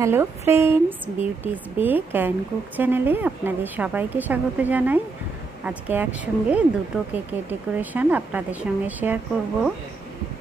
Hello friends, Beauty's bake and cook চ্যানেলে আপনাদের সবাইকে স্বাগত জানাই। আজকে একসঙ্গে দুটো কেকের ডেকোরেশন আপনাদের সঙ্গে শেয়ার করব।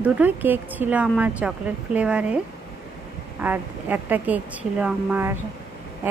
দুটোই কেক ছিল আমার চকলেট ফ্লেভারের আর একটা কেক ছিল আমার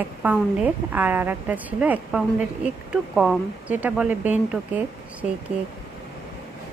এক পাউন্ডের আর আর একটা ছিল এক পাউন্ডের একটু কম, যেটা বলে বেন্টো কেক, সেই কেক।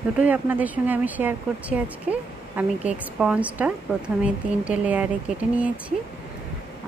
দুটোই আপনাদের সঙ্গে আমি শেয়ার করছি আজকে। আমি কেক স্পঞ্জটা প্রথমে তিনটে লেয়ারে কেটে নিয়েছি।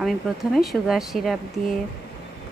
আমি প্রথমে সুগার সিরাপ দিয়ে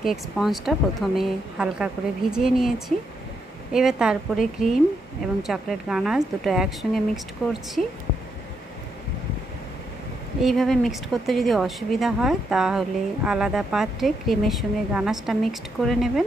কেক স্পঞ্জটা প্রথমে হালকা করে ভিজিয়ে নিয়েছি। এবার তারপরে ক্রিম এবং চকলেট গানাশ দুটো একসঙ্গে মিক্সড করছি। এইভাবে মিক্সড করতে যদি অসুবিধা হয়, তাহলে আলাদা পাত্রে ক্রিমের সঙ্গে গানাশটা মিক্সড করে নেবেন।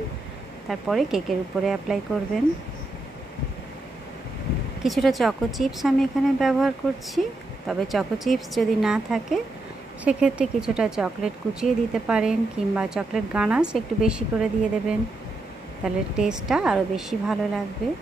তারপরে কেকের উপরে অ্যাপ্লাই করবেন। কিছুটা চকো চিপস আমি এখানে ব্যবহার করছি। তবে চকো চিপস যদি না থাকে সেক্ষেত্রে কিছুটা চকলেট কুচিয়ে দিতে পারেন কিংবা চকলেট গানাস একটু বেশি করে দিয়ে দেবেন। তাহলে টেস্টটা আরও বেশি ভালো লাগবে।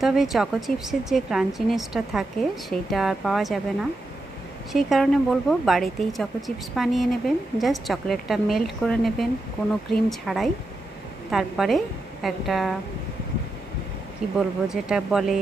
তবে চকো চিপসের যে ক্রাঞ্চিনেসটা থাকে, সেইটা আর পাওয়া যাবে না। সেই কারণে বলব, বাড়িতেই চকো চিপস বানিয়ে নেবেন। জাস্ট চকলেটটা মেল্ট করে নেবেন, কোনো ক্রিম ছাড়াই। তারপরে একটা কি বলব, যেটা বলে,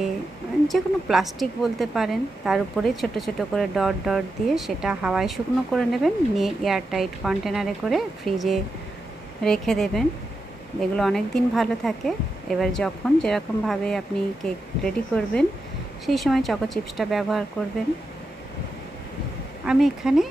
যে কোনো প্লাস্টিক বলতে পারেন, তার উপরে ছোট ছোট করে ডট ডট দিয়ে সেটা হাওয়ায় শুকনো করে নেবেন, নিয়ে এয়ারটাইট কন্টেনারে করে ফ্রিজে রেখে দেবেন। এগুলো অনেক দিন ভালো থাকে। এবার যখন যেরকমভাবে আপনি কেক রেডি করবেন, সেই সময় চকো চিপসটা ব্যবহার করবেন। আমি এখানে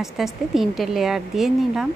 আস্তে আস্তে তিনটে লেয়ার দিয়ে নিলাম।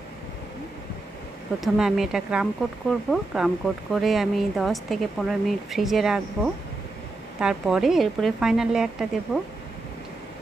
প্রথমে আমি এটা ক্রাম কোট করব। ক্রাম কোট করে আমি 10 থেকে পনেরো মিনিট ফ্রিজে রাখব। তারপরে এরপরে ফাইনাল লেয়ারটা দেব।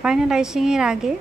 ফাইনাল আইসিংয়ের আগে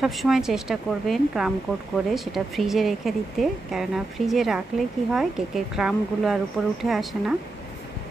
সব সময় চেষ্টা করবেন ক্রাম কোট করে সেটা ফ্রিজে রেখে দিতে। কেননা ফ্রিজে রাখলে কি হয়, কেকের ক্রামগুলো আর উপরে উঠে আসে না।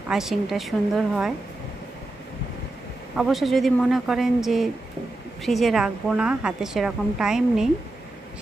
আইসিংটা সুন্দর হয়। অবশ্য যদি মনে করেন যে ফ্রিজে রাখব না, হাতে সেরকম টাইম নেই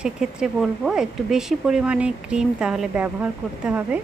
সেক্ষেত্রে বলব একটু বেশি পরিমাণে ক্রিম তাহলে ব্যবহার করতে হবে।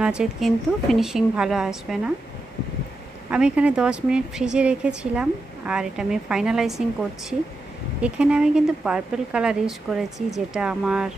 নচেত কিন্তু ফিনিশিং ভালো আসবে না। আমি এখানে 10 মিনিট ফ্রিজে রেখেছিলাম আর এটা আমি ফাইনালাইজিং করছি। এখানে আমি কিন্তু পার্পল কালার ইউজ করেছি যেটা আমার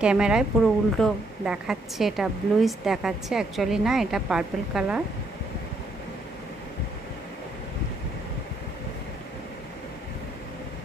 ক্যামেরায় পুরো উল্টো দেখাচ্ছে, এটা ব্লুইস দেখাচ্ছে অ্যাকচুয়ালি না, এটা পার্পল কালার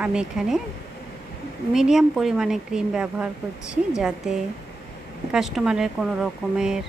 আমি এখানে মিডিয়াম পরিমাণে ক্রিম ব্যবহার করছি যাতে কাস্টমারের কোনো রকমের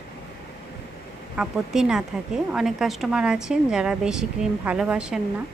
আপত্তি না থাকে। অনেক কাস্টমার আছেন যারা বেশি ক্রিম ভালোবাসেন না।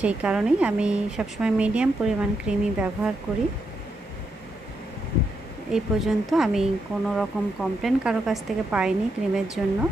সেই কারণেই আমি সবসময় মিডিয়াম পরিমাণ ক্রিমই ব্যবহার করি। এই পর্যন্ত আমি কোনো রকম কমপ্লেন কারও কাছ থেকে পাইনি ক্রিমের জন্য।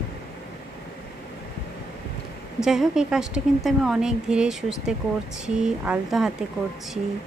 যাই হোক, এই কাজটা কিন্তু আমি অনেক ধীরে সুস্থে করছি, আলতো হাতে করছি।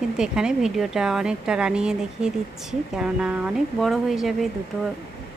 কিন্তু এখানে ভিডিওটা অনেকটা রানিয়ে দেখিয়ে দিচ্ছি। কেননা অনেক বড় হয়ে যাবে দুটো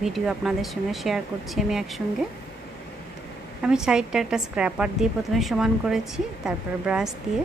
ভিডিও আপনাদের সঙ্গে শেয়ার করছি আমি একসঙ্গে। আমি সাইডটা একটা স্ক্র্যাপার দিয়ে প্রথমে সমান করেছি, তারপর ব্রাশ দিয়ে।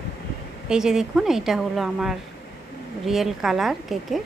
এই যে দেখুন, এইটা হলো আমার রিয়েল কালার কেকের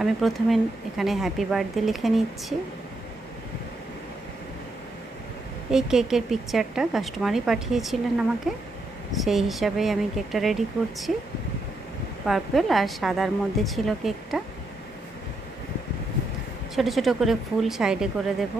আমি প্রথমে এখানে হ্যাপি বার্থডে লিখে নিচ্ছি। এই কেকের পিকচারটা কাস্টমারই পাঠিয়েছিলেন আমাকে, সেই হিসাবেই আমি কেকটা রেডি করছি। পার্পেল আর সাদার মধ্যে ছিল কেকটা। ছোট ছোট করে ফুল সাইডে করে দেব।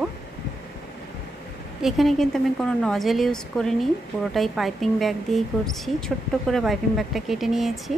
এখানে কিন্তু আমি কোনো নজেল ইউজ করিনি, পুরোটাই পাইপিং ব্যাগ দিয়েই করছি। ছোট্ট করে পাইপিং ব্যাগটা কেটে নিয়েছি।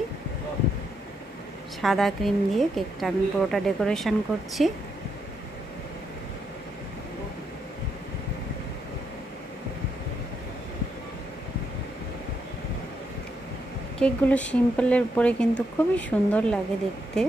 সাদা ক্রিম দিয়ে কেকটা আমি পুরোটা ডেকোরেশন করছি। কেকগুলো সিম্পলের উপরে কিন্তু খুবই সুন্দর লাগে দেখতে।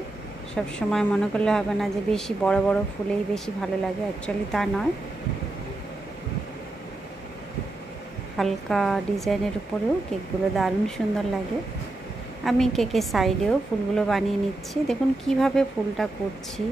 সব সময় মনে করলে হবে না যে বেশি বড় বড় ফুলেই বেশি ভালো লাগে অ্যাকচুয়ালি তা নয়। হালকা ডিজাইনের উপরেও কেকগুলো দারুণ সুন্দর লাগে। আমি কেকের সাইডেও ফুলগুলো বানিয়ে নিচ্ছি। দেখুন কীভাবে ফুলটা করছি।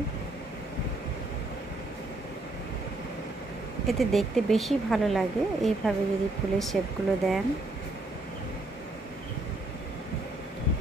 এতে দেখতে বেশি ভালো লাগে। এইভাবে যদি ফুলের শেপগুলো দেন।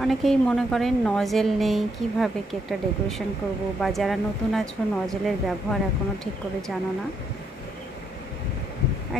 অনেকেই মনে করেন নজেল নেই, কীভাবে কেকটা ডেকোরেশন করব বা যারা নতুন আছো নজেলের ব্যবহার এখনও ঠিক করে জানো না?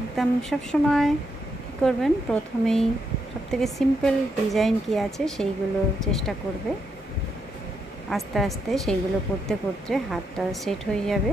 একদম সব সময় কী করবেন? প্রথমেই সব থেকে সিম্পল ডিজাইন কি আছে সেইগুলো চেষ্টা করবে। আস্তে আস্তে সেইগুলো করতে করতে হাতটা সেট হয়ে যাবে।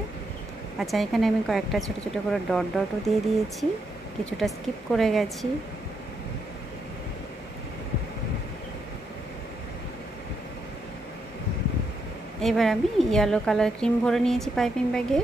আচ্ছা এখানে আমি কয়েকটা ছোট ছোট করে ডট ডটও দিয়ে দিয়েছি। কিছুটা স্কিপ করে গেছি। এবার আমি ইয়েলো কালার ক্রিম ভরে নিয়েছি পাইপিং ব্যাগে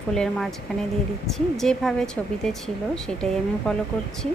ফুলের মাঝখানে দিয়ে দিচ্ছি। যেভাবে ছবিতে ছিল সেটাই আমি ফলো করছি।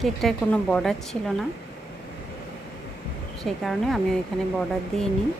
কেকটার কোনো বর্ডার ছিল না। সেই কারণে আমি এখানে বর্ডার দিয়ে নিই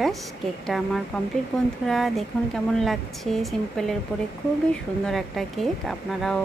ব্যাস, কেকটা আমার কমপ্লিট বন্ধুরা, দেখুন কেমন লাগছে। সিম্পলের উপরে খুবই সুন্দর একটা কেক। আপনারাও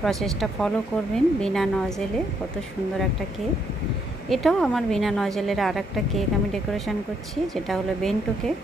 প্রসেসটা ফলো করবেন বিনা নজেলে কত সুন্দর একটা কেক। এটাও আমার বিনা নজেলের আর একটা কেক আমি ডেকোরেশন করছি, যেটা হলো বেন্টো কেক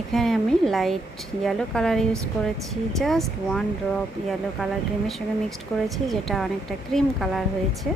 এখানে আমি লাইট ইয়েলো কালার ইউজ করেছি। Just one drop yellow colour ক্রিমের সঙ্গে মিক্সড করেছি, যেটা অনেকটা ক্রিম কালার হয়েছে।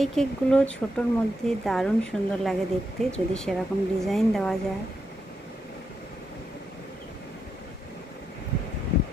এই কেকগুলো ছোটোর মধ্যে দারুণ সুন্দর লাগে দেখতে, যদি সেরকম ডিজাইন দেওয়া যায়।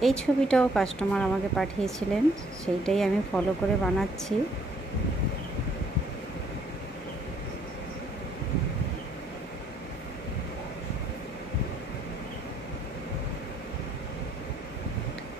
এই ছবিটাও কাস্টমার আমাকে পাঠিয়েছিলেন, সেইটাই আমি ফলো করে বানাচ্ছি।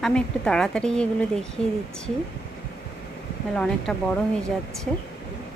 আমি একটু তাড়াতাড়ি এগুলো দেখিয়ে দিচ্ছি, তাহলে অনেকটা বড় হয়ে যাচ্ছে।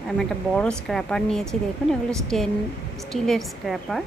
আমি একটা বড় স্ক্র্যাপার নিয়েছি, দেখুন, এগুলো স্টেন স্টিলের স্ক্র্যাপার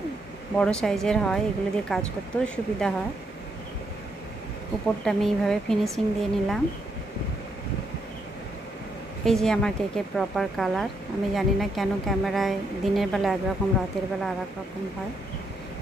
বড় সাইজের হয়, এগুলো দিয়ে কাজ করতেও সুবিধা হয়। উপরটা আমি এইভাবে ফিনিশিং দিয়ে নিলাম। এই যে আমার কেকের প্রপার কালার আমি জানি না কেন ক্যামেরায় দিনের বেলা একরকম, রাতের বেলা আর রকম হয়।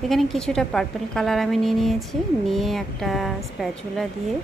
এখানে কিছুটা পার্পল কালার আমি নিয়ে নিয়েছি, নিয়ে একটা স্প্যাচুলা দিয়ে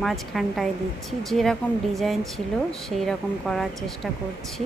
মাঝখানটায় দিচ্ছি। যেরকম ডিজাইন ছিল সেই রকম করার চেষ্টা করছি।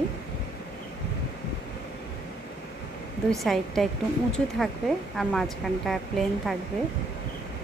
দুই সাইডটা একটু উঁচু থাকবে আর মাঝখানটা প্লেন থাকবে।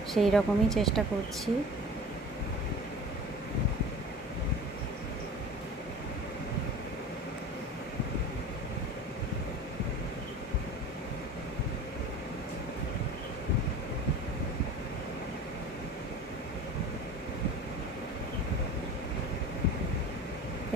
সেই রকমই চেষ্টা করছি।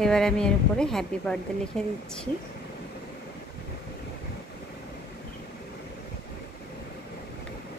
এবার আমি এর উপরে হ্যাপি বার্থডে লিখে দিচ্ছি।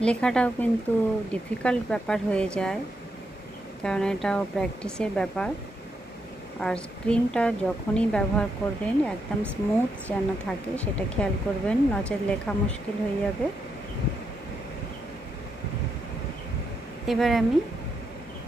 লেখাটাও কিন্তু ডিফিকাল্ট ব্যাপার হয়ে যায়, কারণ এটাও প্র্যাকটিসের ব্যাপার। আর ক্রিমটা যখনই ব্যবহার করবেন, একদম স্মুথ যেন থাকে, সেটা খেয়াল করবেন, নচেত লেখা মুশকিল হয়ে যাবে। এবার আমি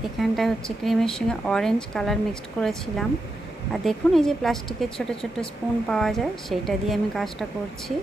এখানটা হচ্ছে ক্রিমের সঙ্গে অরেঞ্জ কালার মিক্সড করেছিলাম। আর দেখুন, এই যে প্লাস্টিকের ছোট ছোট স্পুন পাওয়া যায়, সেইটা দিয়ে আমি কাজটা করছি।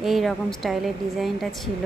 এই রকম স্টাইলের ডিজাইনটা ছিল।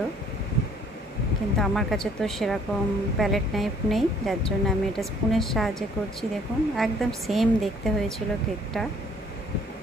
কিন্তু আমার কাছে তো সেরকম প্যালেট নাইফ নেই, যার জন্য আমি এটা স্পুনের সাহায্যে করছি। দেখুন, একদম সেম দেখতে হয়েছিল কেকটা।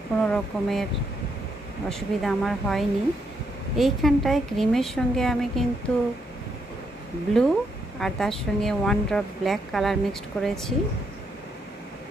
কোনো রকমের অসুবিধা আমার হয়নি। এইখানটায় ক্রিমের সঙ্গে আমি কিন্তু ব্লু আর তার সঙ্গে one drop black colour mixed করেছি।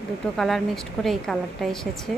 দুটো কালার মিক্সড করে এই কালারটা এসেছে।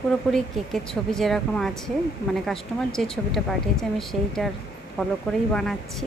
পুরোপুরি কেকের ছবি যেরকম আছে মানে কাস্টমার যে ছবিটা পাঠিয়েছে আমি সেইটার ফলো করেই বানাচ্ছি।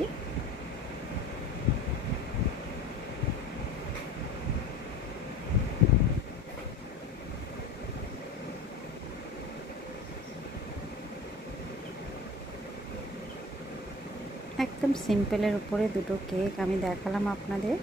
একদম সিম্পলের উপরে দুটো কেক আমি দেখালাম আপনাদের।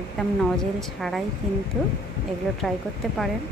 একদম নজেল ছাড়াই কিন্তু এগুলো ট্রাই করতে পারেন।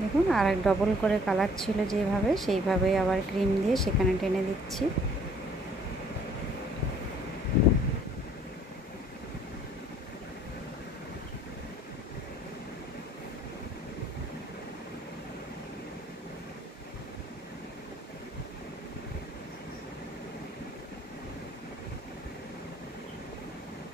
দেখুন আর ডবল করে কালার ছিল যেভাবে, সেইভাবে আবার ক্রিম দিয়ে সেখানে টেনে দিচ্ছি।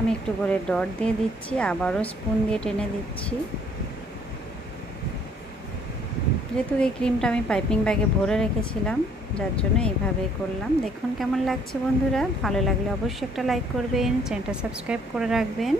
আমি একটু করে ডট দিয়ে দিচ্ছি, আবারও স্পুন দিয়ে টেনে দিচ্ছি। যেহেতু এই ক্রিমটা আমি পাইপিং ব্যাগে ভরে রেখেছিলাম, যার জন্য এইভাবে করলাম। দেখুন কেমন লাগছে বন্ধুরা। ভালো লাগলে অবশ্যই একটা লাইক করবেন, চ্যানেলটা সাবস্ক্রাইব করে রাখবেন।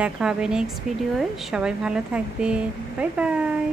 দেখা হবে নেক্সট ভিডিওয়ে। সবাই ভালো থাকবেন। Bye bye.